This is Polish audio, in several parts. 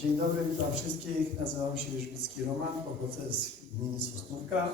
Dzień dobry, witam wszystkich. Nazywam się Wierzbicki Roman, pochodzę z gminy Sosnówka.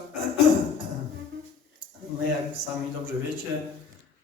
My, jak sami dobrze wiecie,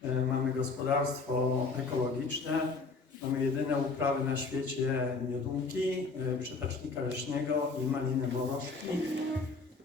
e, mamy gospodarstwo ekologiczne. Mamy jedyne uprawy na świecie miodunki, e, przetacznika leśnego i maliny morożki.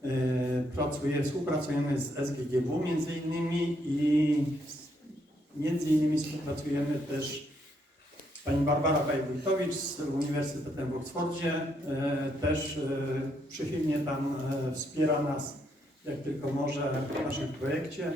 E, Pracuję, współpracujemy z SGGW między innymi i między innymi współpracujemy też pani Barbara Bajwójtowicz z Uniwersytetem w Oksfordzie. E, Też e, przychylnie tam e, wspiera nas jak tylko może w naszym projekcie.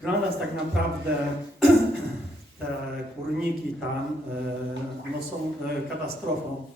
Dla nas tak naprawdę te kurniki tam no są katastrofą,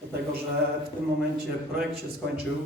dlatego że w tym momencie projekt się skończył,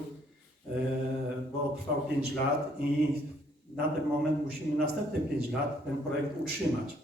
bo trwał 5 lat i na ten moment musimy następne 5 lat ten projekt utrzymać.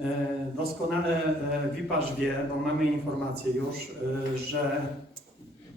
E, Doskonale e, Wipasz wie, bo mamy informację już, e, że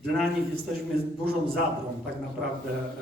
dla nich jesteśmy dużą zadrą tak naprawdę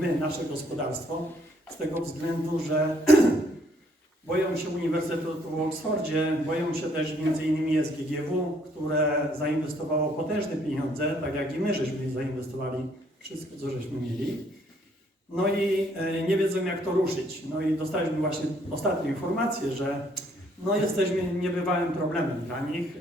my, nasze gospodarstwo, z tego względu, że boją się Uniwersytetu w Oksfordzie, boją się też innymi SGGW, które zainwestowało potężne pieniądze, tak jak i my żeśmy zainwestowali wszystko, co żeśmy mieli. No i nie wiedzą jak to ruszyć. No i dostaliśmy właśnie ostatnią informację, że no jesteśmy niebywałym problemem dla nich,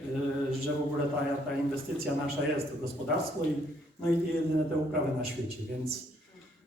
y, że w ogóle ta, ta inwestycja nasza jest, to gospodarstwo i, no i jedyne te uprawy na świecie, więc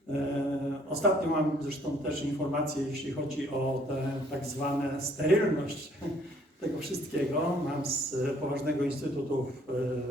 e, ostatnio mam zresztą też informacje, jeśli chodzi o tę tak zwane sterylność tego wszystkiego, mam z poważnego instytutu w,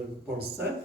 w Polsce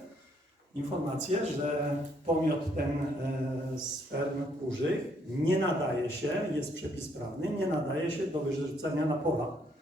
informację, że pomiot ten e, z ferm kurzych nie nadaje się, jest przepis prawny, nie nadaje się do wyrzucenia na pola.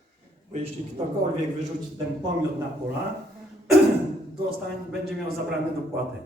Bo jeśli ktokolwiek wyrzuci ten pomiot na pola, dostanie, będzie miał zabrane dopłaty.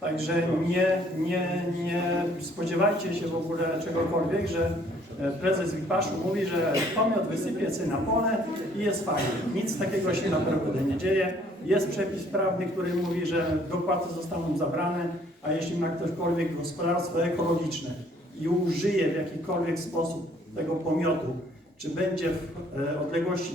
Także nie, nie, nie spodziewajcie się w ogóle czegokolwiek, że e, prezes Wipaszu mówi, że pomiot wysypie sobie na pole i jest fajnie. Nic takiego się naprawdę nie dzieje. Jest przepis prawny, który mówi, że dopłaty zostaną zabrane, a jeśli ma ktokolwiek gospodarstwo ekologiczne i użyje w jakikolwiek sposób tego pomiotu, czy będzie w e, odległości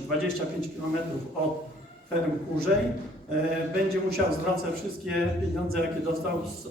25 km od ferm kurzej, e, będzie musiał zwracać wszystkie pieniądze, jakie dostał z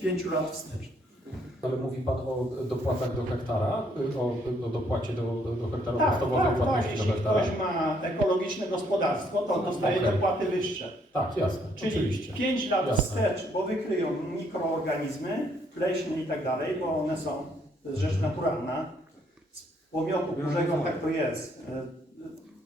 5 lat wstecz. Ale mówi Pan o dopłatach do hektara, o, o dopłacie do, do hektara, Tak, podstawowej tak, tak. płatności do Jeśli hektara. ktoś ma ekologiczne gospodarstwo, to dostaje Okej. dopłaty wyższe. Tak, jasne, Czyli oczywiście. 5 lat Jasne. wstecz, bo wykryją mikroorganizmy leśne i tak dalej, bo one są, to jest rzecz naturalna. Pomiotu dużego tak to jest. E,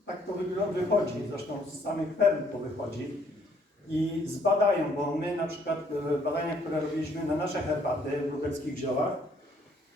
Tak to wychodzi, zresztą z samych ferm to wychodzi. I zbadają, bo my na przykład e, badania, które robiliśmy na nasze herbaty w lubeckich ziołach,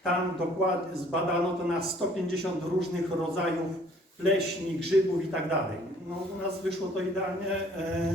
tam dokładnie zbadano to na 150 różnych rodzajów pleśni, grzybów i tak dalej. No u nas wyszło to idealnie e,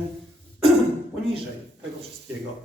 poniżej tego wszystkiego.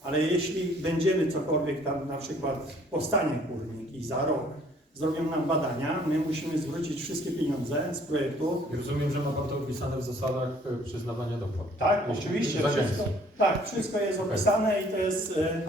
Ale jeśli będziemy cokolwiek tam na przykład powstanie kurnik i za rok zrobią nam badania, my musimy zwrócić wszystkie pieniądze z projektu. I rozumiem, że ma Pan to opisane w zasadach e, przyznawania dopłat. Tak, Jeśli- oczywiście, wszystko, tak, wszystko jest opisane i to jest, e,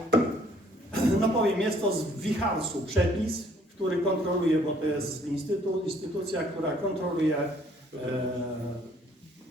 no powiem, jest to z Wicharsu przepis, który kontroluje, bo to jest instytut, instytucja, która kontroluje e,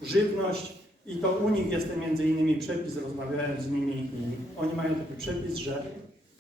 żywność i to u nich jest ten między innymi przepis, rozmawiałem z nimi i oni mają taki przepis, że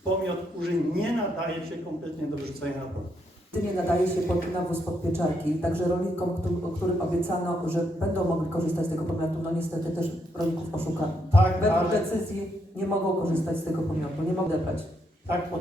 pomiot kurzy nie nadaje się kompletnie do wyrzucenia na pole. Jedynie nadaje się pod nawóz pod pieczarki, także rolnikom, któ- którym obiecano, że będą mogli korzystać z tego pomiotu, no niestety też rolników oszukano. Tak, Według ale decyzji nie mogą korzystać z tego pomiotu, nie mogą odebrać. tak pod...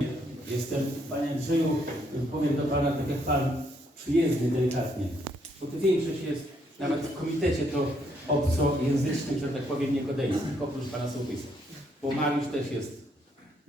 Jestem, Panie Andrzeju, powiem do Pana tak jak Pan przyjezdny delikatnie, bo tu większość jest, nawet w komitecie to obcojęzycznych, że tak powiem, niekodejskich, oprócz Pana Sołtysa. Bo Mariusz też jest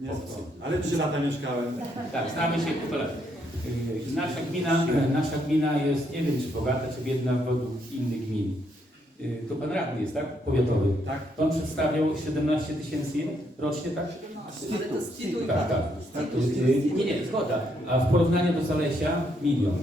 obcy. Ale trzy lata mieszkałem. Tak, znamy się lat. Yy, Nasza gmina, nasza gmina jest, nie wiem czy bogata, czy biedna według innych gmin. Yy, To Pan radny jest, tak? Powiatowy. Tak. To on przedstawiał 17 tysięcy rocznie, tak? Tak, tak. Y, Nie, nie, zgoda. A w porównaniu do Zalesia milion.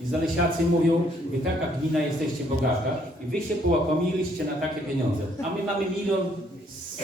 I Zalesiacy mówią, wy taka gmina jesteście bogata i wy się połakomiliście na takie pieniądze. A my mamy milion z,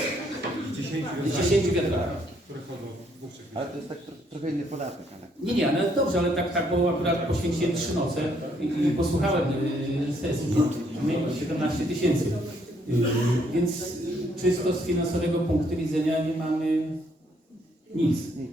Z dziesięciu z 10 wiatrach. które chodzą w dwóch trzech Ale to jest tak tro- trochę inny podatek, ale... Nie, nie, ale dobrze, ale tak, tak, bo akurat poświęciłem trzy noce i, i posłuchałem y, sesji. My 17 tysięcy. Więc czysto z finansowego punktu widzenia nie mamy nic. Nic.